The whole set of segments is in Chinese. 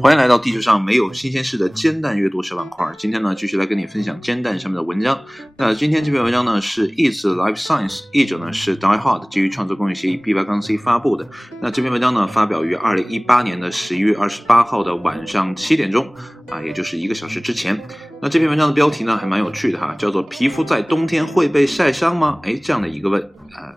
欢迎来到地球上没有新鲜事的煎蛋阅读小板块。今天呢，继续来跟你分享煎蛋上面的文章。那今天这篇文章呢是 Is Life Science，译者呢是 Die Hard，基于创作公益协议 B 八杠 C 发布的。那这篇文章呢发表于二零一八年的十一月二十八号的晚上七点钟啊，也就是一个小时之前。那这篇文章的标题呢还蛮有趣的哈，叫做“皮肤在冬天会被晒伤吗？”哎，这样的一个问啊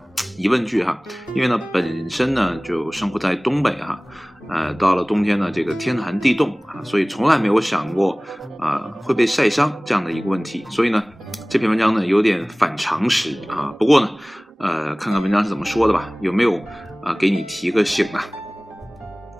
疑问句哈，因为呢本身呢就生活在东北哈。呃，到了冬天呢，这个天寒地冻啊，所以从来没有想过啊会被晒伤这样的一个问题。所以呢，这篇文章呢有点反常识啊。不过呢，呃，看看文章是怎么说的吧，有没有啊给你提个醒啊？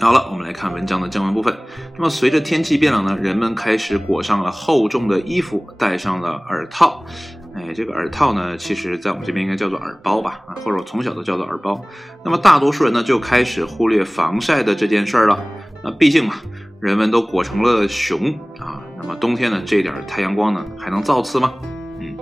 好了，我们来看文章的正文部分。那么随着天气变冷呢，人们开始裹上了厚重的衣服，戴上了耳套。哎，这个耳套呢，其实在我们这边应该叫做耳包吧，啊，或者我从小都叫做耳包。那么大多数人呢，就开始忽略防晒的这件事儿了。那毕竟嘛，人们都裹成了熊啊，那么冬天呢，这点太阳光呢，还能造次吗？嗯，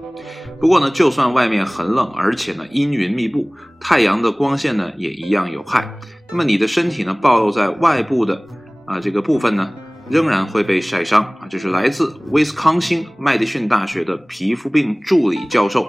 不过呢，就算外面很冷，而且呢阴云密布，太阳的光线呢也一样有害。那么你的身体呢，暴露在外部的啊这个部分呢？仍然会被晒伤啊！这是来自威斯康星麦迪逊大学的皮肤病助理教授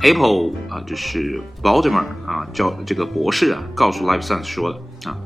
Apple 啊，这是 Baltimore 啊，教这个博士啊，告诉 Life Science 说的啊，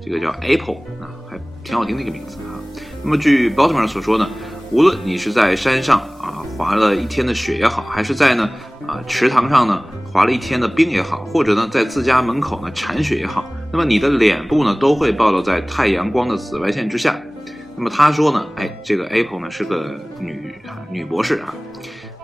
这个叫 Apple 啊，还挺好听的一个名字啊。那么据 Baltimore 所说呢，无论你是在山上啊滑了一天的雪也好，还是在呢啊池塘上呢滑了一天的冰也好，或者呢在自家门口呢铲雪也好，那么你的脸部呢都会暴露在太阳光的紫外线之下。那么他说呢，哎，这个 Apple 呢是个女女博士啊，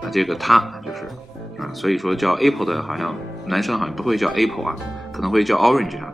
啊这个她就是啊，所以说叫 Apple 的好像男生好像不会叫 Apple 啊，可能会叫 Orange 啊。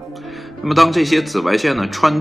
那么当这些紫外线呢穿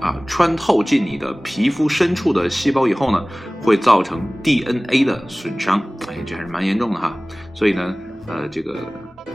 啊穿透进你的皮肤深处的细胞以后呢，会造成 DNA 的损伤，哎，这还是蛮严重的哈。所以呢，呃，这个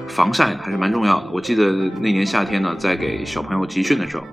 防晒还是蛮重要的。我记得那年夏天呢，在给小朋友集训的时候，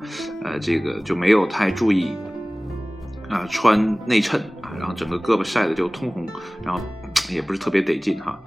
呃，这个就没有太注意。啊，穿内衬啊，然后整个胳膊晒的就通红，然后也不是特别得劲哈。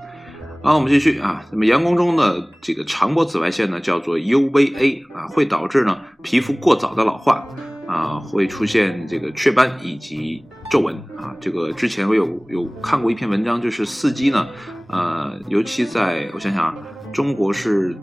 好，我们继续啊。那么阳光中的这个长波紫外线呢，叫做 UVA 啊，会导致呢皮肤过早的老化啊，会出现这个雀斑以及皱纹啊。这个之前我有有看过一篇文章，就是四季呢，呃，尤其在我想想啊，中国是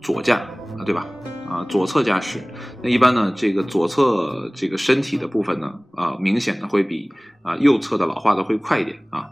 左驾啊，对吧？啊，左侧驾驶，那一般呢，这个左侧这个身体的部分呢，啊，明显的会比啊右侧的老化的会快一点啊。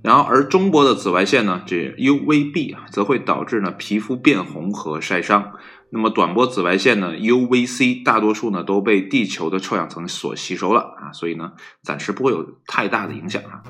然后而中波的紫外线呢，这 UVB 啊，则会导致呢皮肤变红和晒伤。那么短波紫外线呢，UVC 大多数呢都被地球的臭氧层所吸收了啊，所以呢暂时不会有太大的影响啊。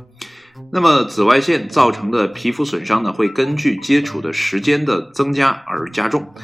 那么紫外线造成的皮肤损伤呢，会根据接触的时间的增加而加重。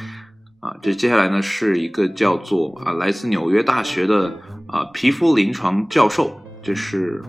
啊，这接下来呢是一个叫做啊来自纽约大学的啊皮肤临床教授，这是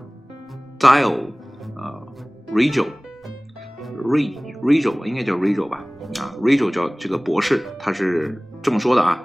Dial 啊 Rachel，Rachel 应该叫 Rachel 吧啊 Rachel 叫这个博士，他是这么说的啊，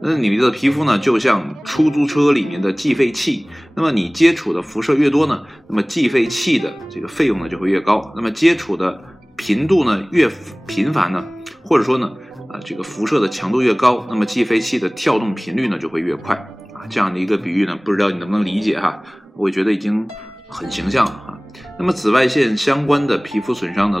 那你的皮肤呢就像出租车里面的计费器，那么你接触的辐射越多呢，那么计费器的这个费用呢就会越高，那么接触的频度呢越频繁呢，或者说呢。啊，这个辐射的强度越高，那么计费器的跳动频率呢就会越快啊。这样的一个比喻呢，不知道你能不能理解哈？我觉得已经很形象了哈。那么紫外线相关的皮肤损伤呢，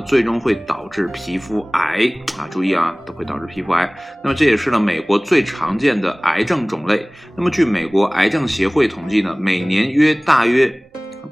最终会导致皮肤癌啊，注意啊，都会导致皮肤癌。那么这也是呢美国最常见的癌症种类。那么据美国癌症协会统计呢，每年约大约。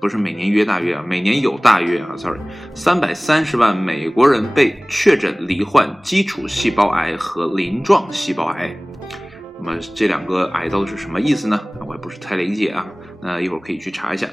不是每年约大约啊，每年有大约啊，sorry，三百三十万美国人被确诊罹患基础细胞癌和鳞状细胞癌。那么这两个癌到底是什么意思呢？我也不是太理解啊。那一会儿可以去查一下。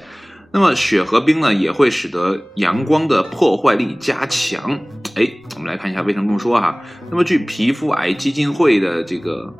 那么雪和冰呢，也会使得阳光的破坏力加强。哎，我们来看一下为什么这么说哈。那么据皮肤癌基金会的这个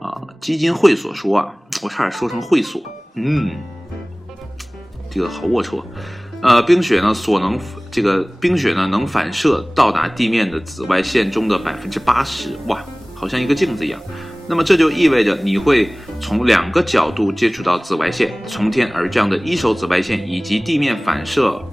啊基金会所说啊，我差点说成会所，嗯。这个好龌龊，呃，冰雪呢所能这个冰雪呢能反射到达地面的紫外线中的百分之八十，哇，好像一个镜子一样。那么这就意味着你会从两个角度接触到紫外线，从天而降的一手紫外线以及地面反射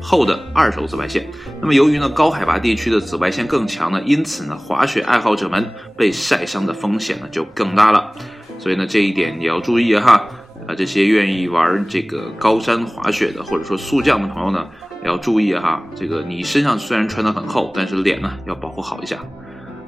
后的二手紫外线。那么由于呢高海拔地区的紫外线更强呢，因此呢滑雪爱好者们被晒伤的风险呢就更大了。所以呢，这一点你要注意哈。啊，这些愿意玩这个高山滑雪的，或者说速降的朋友呢，要注意哈。这个你身上虽然穿的很厚，但是脸呢要保护好一下。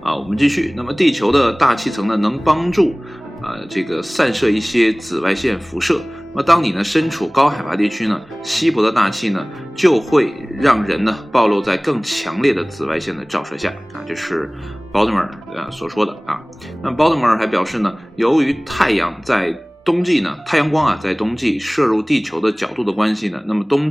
啊，我们继续。那么地球的大气层呢，能帮助啊这个散射一些紫外线辐射。那么当你呢身处高海拔地区呢，稀薄的大气呢就会让人呢暴露在更强烈的紫外线的照射下。啊，这是 Baltimore 呃所说的啊。那 Baltimore 还表示呢，由于太阳在冬季呢，太阳光啊，在冬季射入地球的角度的关系呢，那么冬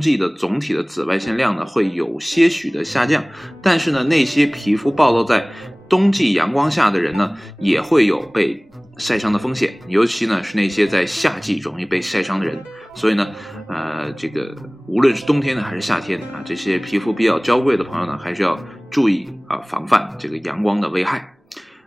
季的总体的紫外线量呢，会有些许的下降。但是呢，那些皮肤暴露在冬季阳光下的人呢，也会有被晒伤的风险，尤其呢是那些在夏季容易被晒伤的人。所以呢，呃，这个无论是冬天呢还是夏天啊，这些皮肤比较娇贵的朋友呢，还是要注意啊，防范这个阳光的危害。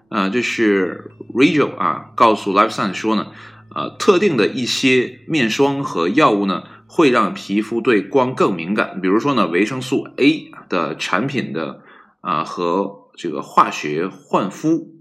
啊，这是 Rachel 啊，告诉 Life Science 说呢。呃，特定的一些面霜和药物呢，会让皮肤对光更敏感。比如说呢，维生素 A 的产品的啊和这个化学焕肤，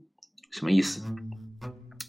什么意思？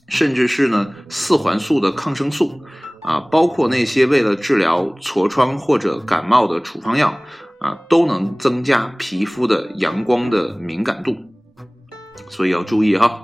甚至是呢四环素的抗生素啊，包括那些为了治疗痤疮或者感冒的处方药啊，都能增加皮肤的阳光的敏感度。所以要注意哈，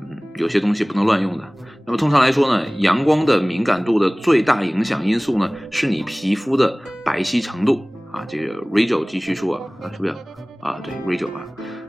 嗯，有些东西不能乱用的。那么通常来说呢，阳光的敏感度的最大影响因素呢，是你皮肤的白皙程度啊。这个 Rachel 继续说啊，是不是啊？对，Rachel 啊。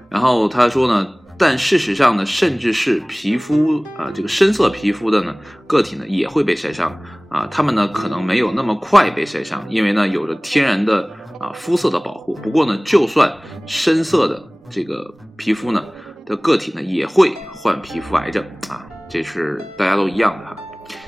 然后他说呢，但事实上呢，甚至是皮肤啊，这个深色皮肤的呢个体呢，也会被晒伤啊。他们呢可能没有那么快被晒伤，因为呢有着天然的啊肤色的保护。不过呢，就算深色的这个皮肤呢的个体呢，也会患皮肤癌症啊。这是大家都一样的哈，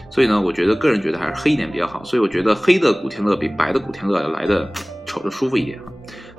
所以呢，我觉得个人觉得还是黑一点比较好。所以我觉得黑的古天乐比白的古天乐要来的瞅着舒服一点啊。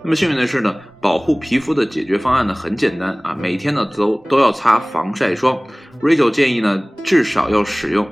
那么幸运的是呢，保护皮肤的解决方案呢很简单啊，每天呢都都要擦防晒霜。Rachel 建议呢至少要使用，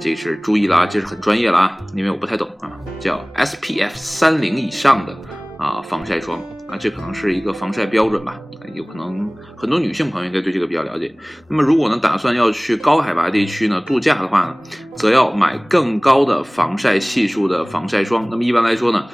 这是注意了啊，这是很专业了啊，因为我不太懂啊，叫 SPF 三零以上的啊防晒霜。啊，这可能是一个防晒标准吧，有可能很多女性朋友应该对这个比较了解。那么如果呢打算要去高海拔地区呢度假的话呢，则要买更高的防晒系数的防晒霜。那么一般来说呢，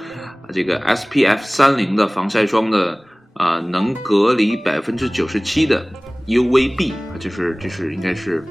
这个 SPF 三零的防晒霜的啊能隔离百分之九十七的 UVB 啊，就是就是应该是，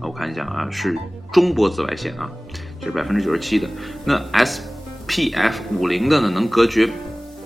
我看一下啊，是中波紫外线啊，就是百分之九十七的。那 SPF 五零的呢能隔绝。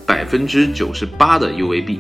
百分之九十八的 UVB，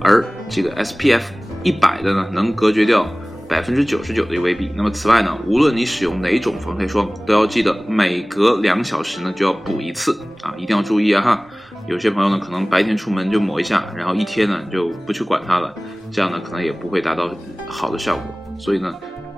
而这个 SPF 一百的呢，能隔绝掉百分之九十九的 UVB。那么此外呢，无论你使用哪种防晒霜，都要记得每隔两小时呢就要补一次啊，一定要注意啊哈。有些朋友呢，可能白天出门就抹一下，然后一天呢就不去管它了，这样呢可能也不会达到好的效果。所以呢，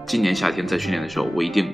今年夏天在训练的时候，我一定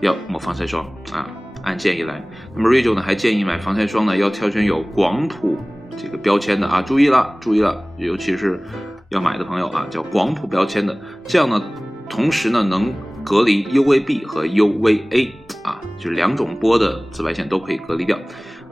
要抹防晒霜啊。按建议来，那么 Rachel 呢还建议买防晒霜呢，要挑选有广谱这个标签的啊，注意了，注意了，尤其是要买的朋友啊，叫广谱标签的，这样呢，同时呢能隔离 UVB 和 UVA 啊，就是两种波的紫外线都可以隔离掉，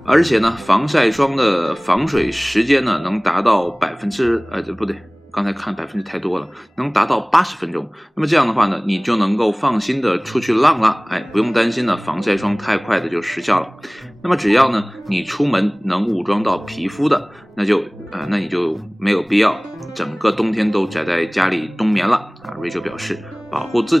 而且呢，防晒霜的防水时间呢能达到百分之呃不对。刚才看百分之太多了，能达到八十分钟。那么这样的话呢，你就能够放心的出去浪了，哎，不用担心呢，防晒霜太快的就失效了。那么只要呢，你出门能武装到皮肤的，那就呃，那你就没有必要整个冬天都宅在家里冬眠了啊。瑞秋表示，保护自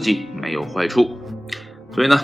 己没有坏处。所以呢，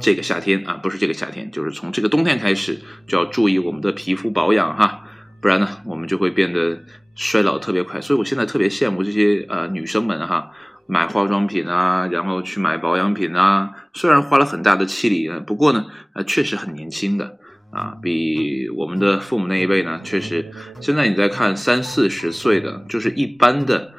这个夏天啊，不是这个夏天，就是从这个冬天开始就要注意我们的皮肤保养哈。不然呢，我们就会变得衰老特别快。所以我现在特别羡慕这些呃女生们哈，买化妆品啊，然后去买保养品啊。虽然花了很大的气力，不过呢，呃，确实很年轻的啊，比我们的父母那一辈呢，确实。现在你再看三四十岁的，就是一般的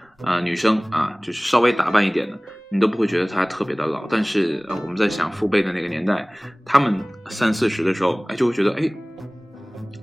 啊女生啊，就是稍微打扮一点的，你都不会觉得她特别的老。但是呃，我们在想父辈的那个年代，他们三四十的时候，哎，就会觉得哎。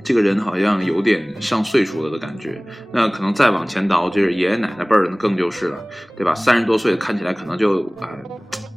这个人好像有点上岁数了的感觉，那可能再往前倒，就是爷爷奶奶辈儿，那更就是了，对吧？三十多岁看起来可能就啊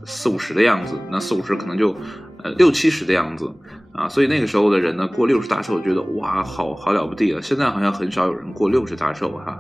四五十的样子，那四五十可能就呃六七十的样子啊，所以那个时候的人呢，过六十大寿，觉得哇，好好了不地了。现在好像很少有人过六十大寿哈，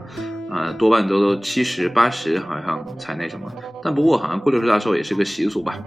呃，多半都都七十八十，好像才那什么。但不过好像过六十大寿也是个习俗吧，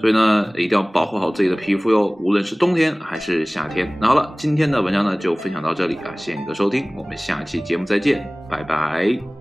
所以呢，一定要保护好自己的皮肤哟，无论是冬天还是夏天。那好了，今天的文章呢就分享到这里啊，谢谢你的收听，我们下期节目再见，拜拜。